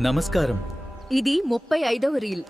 నమస్కారం. ఇది ముప్పై ఐదవ రీల్.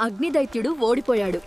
అగ్నిదైత్యుడు ఓడిపోయాడు.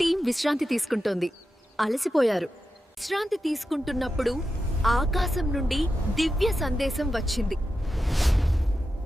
టీం విశ్రాంతి తీసుకుంటోంది. అలసిపోయారు. విశ్రాంతి తీసుకుంటున్నప్పుడు ఆకాశం నుండి దివ్య సందేశం వచ్చింది.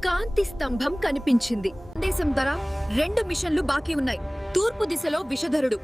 కాంతి స్తంభం కనిపించింది. సందేశం ధర రెండు మిషన్లు బాకీ ఉన్నాయి. తూర్పు దిశలో విషధరుడు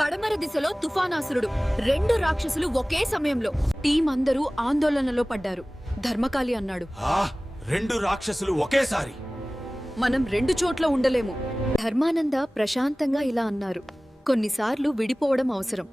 పడమర దిశలో తుఫానాసురుడు రెండు రాక్షసులు ఒకే సమయంలో. టీం అందరూ ఆందోళనలో పడ్డారు. ధర్మకాళి అన్నాడు. ఆ రెండు రాక్షసులు ఒకేసారి. మనం రెండు చోట్ల ఉండలేము. ధర్మానంద ప్రశాంతంగా ఇలా అన్నారు. కొన్నిసార్లు విడిపోవడం అవసరం.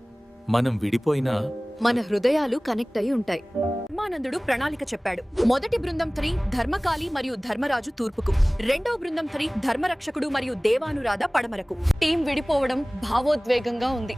మనం విడిపోయినా మన హృదయాలు కనెక్ట్ అయి ఉంటాయి. ధర్మానందుడు ప్రణాళిక చెప్పాడు. మొదటి బృందం త్రీ ధర్మకాళి మరియు ధర్మరాజు తూర్పుకు. రెండవ బృందం త్రీ ధర్మరక్షకుడు మరియు దేవానురాధ పడమరకు. టీం విడిపోవడం భావోద్వేగంగా ఉంది.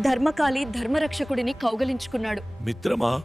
ధర్మకాళి ధర్మరక్షకుడిని కౌగలించుకున్నాడు. మిత్రమా?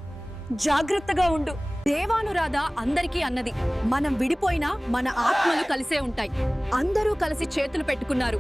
జాగ్రత్తగా ఉండు. దేవానురాధ అందరికీ అన్నది. మనం విడిపోయినా మన ఆత్మలు కలిసే ఉంటాయి. అందరూ కలిసి చేతులు పెట్టుకున్నారు.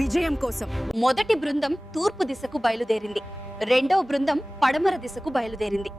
విజయం కోసం. మొదటి బృందం తూర్పు దిశకు బయలుదేరింది. రెండవ బృందం పడమర దిశకు బయలుదేరింది.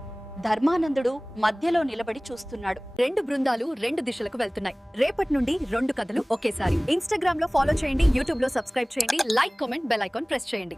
ధర్మానందుడు మధ్యలో నిలబడి చూస్తున్నాడు. రెండు బృందాలు రెండు దిశలకు వెళ్తున్నాయి. రేపటి నుండి రెండు కథలు ఒకేసారి. ఇన్స్టాగ్రామ్లో ఫాలో చేయండి యూట్యూబ్లో సబ్స్క్రైబ్ చేయండి like comment bell icon press చేయండి.